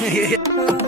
yeah.